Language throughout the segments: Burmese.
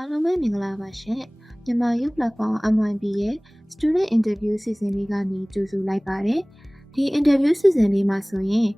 အားလုံးပဲမင်္ဂလာပါရှင်မြန်မာ Youth Platform MYB ရဲ့ Student Interview စီစဉ်လေးကနေကြိုဆိုလိုက်ပါတယ်ဒီ interview စီစဉ်လေးမှာဆိုရင်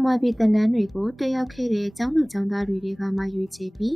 MYB တန်တန်းတွေကိုတက်ရောက်ခဲ့တဲ့ကျောင်းသူကျောင်းသားတွေတွေကမှရွေးချယ်ပြီး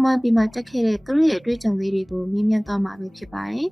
MYB မှာတက်ခဲ့တဲ့သူတို့ရဲ့အတွေ့အကြုံလေးတွေကိုမြင်မြန်သွားမှာပဲဖြစ်ပါတယ်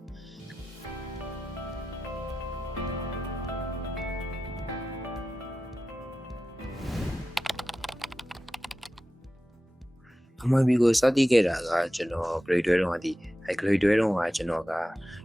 MYB ကိုစတင်ခဲ့တာကကျွန်တော် grade 12တုန်းကတည်အဲ grade 12တုန်းကကျွန်တော်က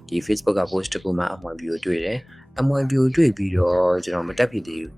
ဒီ Facebook က post တစ်ခုမှ MYB ကိုတွေ့တယ် MYB ကိုတွေ့ပြီးတော့ကျွန်တော်မတက်ဖြစ်သေးဘူး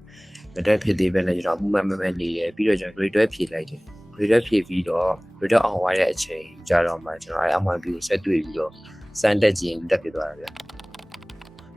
မတက်ဖြစ်သေးပဲနဲ့ကျွန်တော်အမှုမှန်မှန်မှန်နေတယ်ပြီးတော့ကျွန်တော် grade 12ဖြည့်လိုက်တယ် grade 12ဖြည့်ပြီးတော့ grade 12အောင်သွားတဲ့အချိန်ကြာတော့မှကျွန်တော်အဲ MYB ကိုဆက်တွေ့ပြီးတော့စမ်းတက်ခြင်းတက်ဖြစ်သွားတာဗျ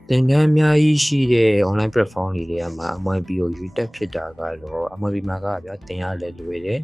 သင်တန်းအများကြီးရှိတဲ့ online platform တွေထဲမှာ MYB ကိုရွေးတက်ဖြစ်တာကတော့ MYB မှာကဗျာသင်ရလဲလွယ်တယ်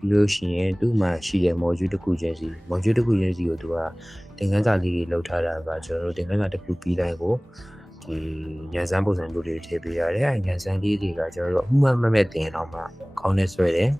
ပြီးလို့ရှိရင်သူ့မှာရှိတဲ့ module တစ်ခုချင်းစီ module တစ်ခုချင်းစီကိုသူကသင်ခန်းစာလေးတွေလောက်ထားတာပါကျွန်တော်တို့သင်ခန်းစာတစ်ခုပြီးတိုင်းကိုဒီညံစမ်းပုံစံမျိုးတွေထည့်ပေးရတယ်အဲညံစမ်းလေးတွေကကျွန်တော်တို့အမှန်မှန်မဲ့သင်တော့မှခေါင်းနဲ့ဆွဲတယ်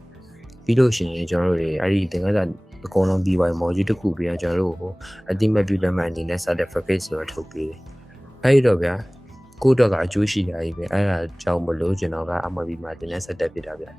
ပြီးလို့ရှိရင်ကျွန်တော်တို့တွေအဲ့ဒီသင်ခန်းစာအကုန်လုံးပြီးသွားရင် module တစ်ခုပြီးရင်ကျွန်တော်တို့ကိုအတိမတ်ပြုလက်မှတ်အနေနဲ့ certificate ဆိုတော့ထုတ်ပေးတယ်အဲ့ဒီတော့ဗျာကိုယ့်တော့ကအကျိုးရှိတာကြီးပဲအဲ့ဒါကြောင့်မလို့ကျွန်တော်က MIB မှာသင်တန်းဆက်တက်ပြတာဗျာ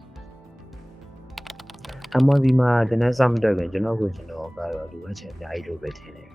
MRV မှာတနက်စမတက်ခင်ကျွန်တော်ကိုကျွန်တော်ကတော့လူဝက်ချက်အများကြီးလိုပဲထင်တယ်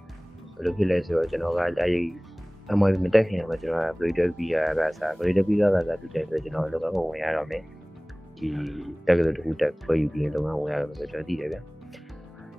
ဘယ်လိုဖြစ်လဲဆိုတော့ကျွန်တော်ကအဲဒီ MRV မတက်ခင်မှာကျွန်တော်က Breeder V ရတာစား Breeder V ကစားတူတယ်ဆိုကျွန်တော်လောကကိုဝင်ရတော့မယ်ဒီတက်ကလေးတစ်ခုတက်ဖွဲ့ယူပြီးရင်လောကဝင်ရတော့မယ်ဆိုကျွန်တော်သိတယ်ဗျ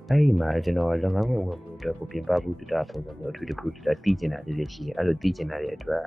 အဲဒီမှာကျွန်တော်လောကကိုဝင်ဖို့အတွက်ကိုပြင်ပဖို့တူတာပုံစံမျိုးအထူးတစ်ခုတူတာတည်ကျင်တာလေးတွေရှိတယ်အဲ့လိုတည်ကျင်တာတွေအတွက်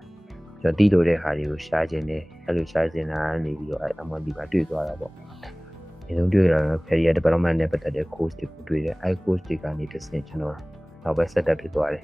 ကျွန်တော်တည်လို့တဲ့ဟာတွေကိုရှားခြင်းနဲ့အဲ့လိုရှားခြင်းတာနေပြီးတော့အဲ MRV မှာတွေ့သွားတာပေါ့အ ရင်ဆုံးတွေ့ရတာက career development နဲ့ပတ်သက်တဲ့ course တွေကိုတွေ့တယ်အဲ course တွေကနေတစ်ဆင့်ကျွန်တော်နောက်ပဲ set up ဖြစ်သွားတယ်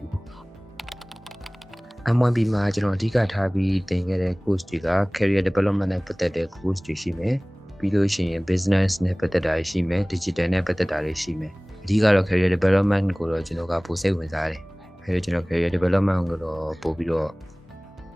M1B မှာကျွန်တော်အဓိကထားပြီးသင်ခဲ့တဲ့ course တွေက career development နဲ့ပတ်သက်တဲ့ course တွေရှိမယ်ပြီးလို့ရှိရင် business နဲ့ပတ်သက်တာရှိမယ် digital နဲ့ပတ်သက်တာတွေရှိမယ်အဓိကတော့ career development ကိုတော့ကျွန်တော်ကပိုစိတ်ဝင်စားတယ်အဲဒါကျွန်တော် career development ကိုတော့ပို့ပြီးတော့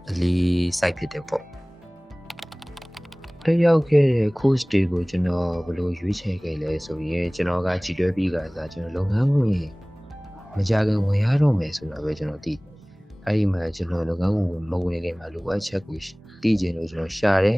အလေး site ဖြစ်တယ်ပေါ့တ က်ရောက်ခဲ့တဲ့ course တွေကိုကျွန်တော်ဘယ်လိုရွေးချယ်ခဲ့လဲဆိုရင်ကျွန်တော်ကကြည်တွဲပြီးကစားကျွန်တော်လုပ်ငန်းဝင်မကြခင်ဝင်ရတော့မယ်ဆိုတာပဲကျွန်တော်သိတယ်အဲ့ဒီမှာကျွန်တော်လုပ်ငန်းဝင်မဝင်ခင်မှာလိုအပ်ချက်ကိုသိကျင်လို့ကျွန်တော်ရှာတယ်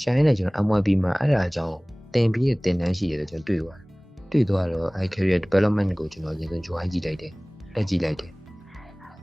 ရှာရင်းနဲ့ကျွန်တော် MYB မှာအဲ့ဒါအကြောင်းတင်ပြီးတဲ့တင်တန်းရှိရတယ်ကျွန်တော်တွေ့သွားတွေ့သွားတော့ i career development ကိုကျွန်တော်အရင်ဆုံး join ကြည့်လိုက်တယ်တက်ကြည့်လိုက်တယ်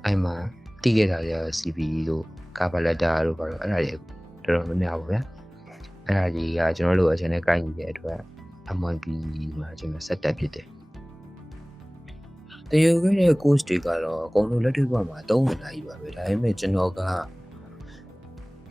အဲ့မှာသိခဲ့တာတွေက CV တို့ cover letter တို့ဘာလို့အဲ့ဒါတွေတော်တော်များများပါဗျာ အဲ့ဒါကြီးကကျွန်တော်တို့အချင်းနဲ့ကိုင်းနေတဲ့အတွက် MYB မှာကျွန်တော်ဆက်တက်ဖြစ်တယ်တရုတ်ခဲ့တဲ့ course တွေကတော့အကုန်လုံးလက်တွေ့ဘဝမှာအသုံးဝင်လာပြီပါပဲဒါပေမဲ့ကျွန်တော်က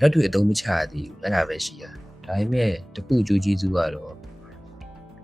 လက်တွေ့အသုံးမချရသေးဘူးအဲ့ဒါပဲရှိရဒါပေမဲ့တခုအကျိုးကျေးဇူးကတော့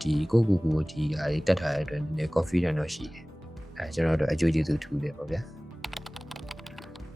ဒီကိုကိုကိုဒီဟာတွေတက်ထားတဲ့အတွက်နည်းနည်း confident တော့ရှိတယ်အဲကျွန်တော်တို့အကျိုးကျေးဇူးထူးတယ်ပေါ့ဗျာ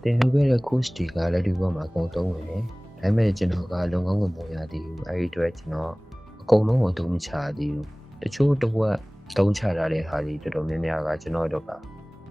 တင်လုပ်ခဲ့တဲ့ course တွေကလက်တွေ့ဘဝမှာအကုန်သုံးဝင်တယ် ဒါပေမဲ့ကျွန်တော်ကလုပ်ငန်းဝင်ပုံရသေးဘူးအဲ့ဒီအတွက်ကျွန်တော်အကုန်လုံးကိုတုံးမချသေးဘူးတချို့တစ်ဝက်တုံးချထားတဲ့ဟာတွေတော်တော်များများကကျွန်တော်တို့က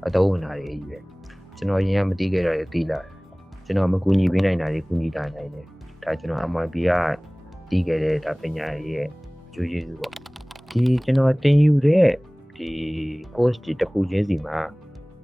အတုံးဝင်တာတွေကြီးပဲကျွန်တော်ရင်ကမသိခဲ့တာတွေသိလာတယ်ကျွန်တော်မကူညီပေးနိုင်တာတွေကူညီလာနိုင်တယ်ဒါကျွန်တော် MYB ကတီးခဲ့တဲ့ဒါပညာရေးရဲ့အကျိုးကျေးဇူးပေါ့ဒီကျွန်တော်တင်ယူတဲ့ဒီ course ဒီတစ်ခုချင်းစီမှာ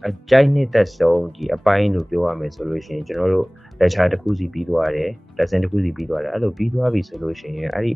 အကြိုက်နှစ်သက်ဆုံးဒီအပိုင်းလို့ပြောရမယ်ဆိုလို့ရှိရင်ကျွန်တော်တို့ lecture တစ်ခုစီပြီးသွားတယ် lesson တစ်ခုစီပြီးသွားတယ်အဲ့လိုပြီးသွားပြီဆိုလို့ရှိရင်အဲ့ဒီ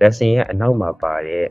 lesson ရဲ့အနောက်မှာပါတဲ့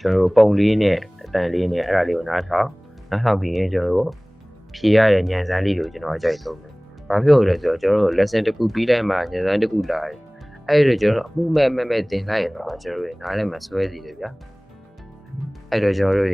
ကျွန်တော်တို့ပုံလေးနဲ့အတန်လေးနဲ့အဲ့ဒါလေးကိုနားထောင်နားထောင်ပြီးရင်ကျွန်တော်တို့ဖြေရတဲ့ညံစမ်းလေးတွေကိုကျွန်တော်အကြိုက်ဆုံးတယ်။ဘာဖြစ်လို့လဲဆိုတော့ကျွန်တော်တို့ lesson တစ်ခုပြီးတိုင်းမှာညံစမ်းတစ်ခုလာတယ်။အဲ့ဒီတော့ကျွန်တော်တို့အမှုမဲ့မဲ့မဲ့တင်လိုက်ရင်တော့ကျွန်တော်တို့နားထဲမှာစွဲစီတယ်ဗျာ။အဲ့တော့ကျွန်တော်တို့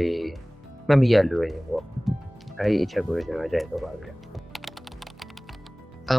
မှတ်မိရလွယ်ရင်ပေါ့။ အဲ့ဒီအချက်ကိုကျွန်တော်အကြိုက်ဆုံးပါဗျာ။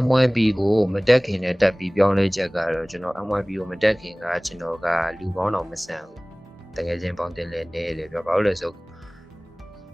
MYB ကိုမတက်ခင်နဲ့တက်ပြီးပြောင်းလဲချက်ကတော့ကျွန်တော် MYB ကိုမတက်ခင်ကကျွန်တော်ကလူပေါင်းတော်မဆန်ဘူးတကယ်ချင်းပေါင်းတင်လဲနေတယ်ပြောဘာလို့လဲဆို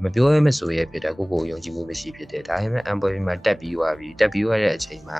မပြောရမဆိုရဖြစ်တာကိုကိုယုံကြည်မှုမရှိဖြစ်တယ်ဒါပေမဲ့ MYB မှာတက်ပြီးသွားပြီတက်ပြီးရတဲ့အချိန်မှာ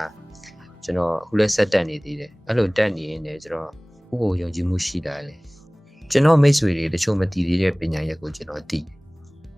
ကျွန်တော်အခုလဲဆက်တက်နေသေးတယ်အဲ့လိုတက်နေရင်လည်းကျွန်တော်ကိုကိုယုံကြည်မှုရှိလာတယ်ကျွန်တော်မိတ်ဆွေတွေတချို့မတည်သေးတဲ့ပညာရက်ကိုကျွန်တော်တည်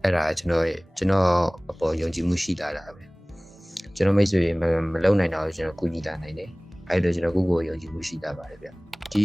အဲ့ဒါကျွန်တော်ကျွန်တော်အပေါ်ယုံကြည်မှုရှိလာတာပဲကျွန်တော်မိတ်ဆွေမမလုံနိုင်တာကိုကျွန်တော်ကူညီလာနိုင်တယ်အဲ့ဒါကျွန်တော်ကိုကိုယုံကြည်မှုရှိတာပါတယ်ဗျဒီ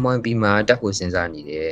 MYB မှာတက်ဖို့စဉ်းစားနေတဲ့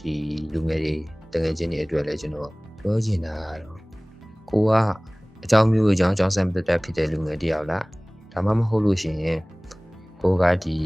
ဒီလူငယ်တွေတကယ်ချင်းတွေအတွက်လည်းကျွန်တော်ပြောချင်တာကတော့ကိုကအကြောင်းမျိုးအကြောင်းအကြောင်းစံပတ်သက်ဖြစ်တဲ့လူငယ်တစ်ယောက်လားဒါမှမဟုတ်လို့ရှိရင်ကိုကဒီ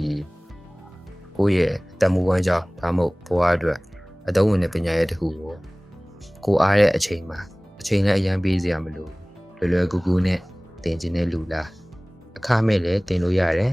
ကိုယ့်ရဲ့တမူဝမ်းကြောင်းဒါမှမဟုတ်ဘဝအတွက်အသုံးဝင်တဲ့ပညာရဲ့တစ်ခုကို ကိုအားတဲ့အချိန်မှာအချိန်နဲ့အရန်ပေးစရာမလိုလွယ်လွယ်ကူကူနဲ့တင်ကျင်တဲ့လူလားအခမဲ့လည်းတင်လို့ရတယ်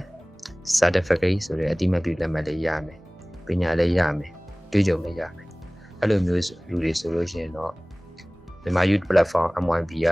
certificate ဆိုတဲ့အတိမတ်ပြုလက်မှတ်လေးရမယ်ပညာလည်းရမယ်တွေ့ကြုံလည်းရမယ်အဲ့လိုမျိုးလူတွေဆိုလို့ရှိရင်တော့မြန်မာ youth platform M1B က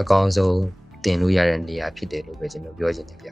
အကောင်းဆုံးတင်လို့ရတဲ့နေရာဖြစ်တယ်လို့ပဲကျွန်တော်ပြောချင်တယ်ဗျ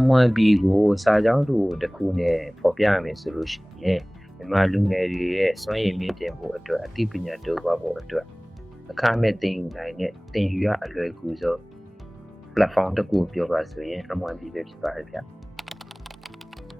M1B ကိုစာကြောင်းတူတစ်ခုနဲ့ပေါ်ပြရမယ်ဆိုလို့ရှိရင် မြန်မာလူငယ်တွေရဲ့စွမ်းရည်မြင့်တင်ဖို့အတွက်အသိပညာတိုးပွားဖို့အတွက်အခမဲ့တင်ယူနိုင်တဲ့တင်ယူရအလွယ်ကူဆုံး platform တစ်ခုပြောပါဆိုရင် M1B ပဲဖြစ်ပါတယ်ဗျ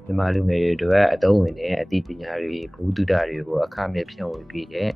မြန်မာလူငယ်တွေအတွက်အသုံးဝင်တဲ့အသိပညာတွေဘူတုဒတွေကိုအခမဲ့ဖြန့်ဝေပေးတဲ့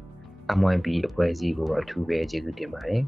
M1B အဖွဲ့အစည်းကိုအထူးပဲကျေးဇူးတင်ပါတယ်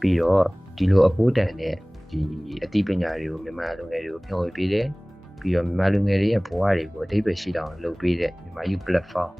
ပြီးတော့ဒီလိုအဖို့တန်တဲ့ဒီအသိပညာတွေကိုမြန်မာလူငယ်တွေကိုဖြန့်ဝေပေးတယ် ပြီးတော့မြန်မာလူငယ်တွေရဲ့ဘဝတွေကိုအသေးပဲရှိတောင်လုပ်ပေးတဲ့မြန်မာ youth platform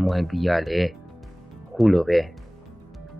M1B ကလည်းခုလိုပဲ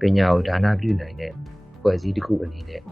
ပညာကိုဒါနပြုနိုင်တဲ့ဖွဲ့စည်းတစ်ခုအနေနဲ့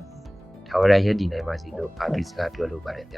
ထာဝရရည်တည်နိုင်ပါစေလို့အားပေးစကားပြောလိုပါတယ်ဗျ